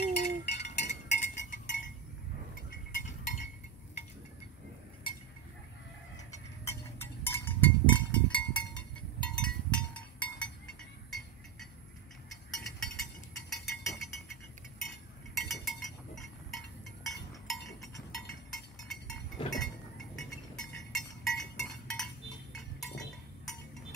Ooh.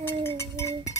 Mm-hmm.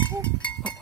Oh.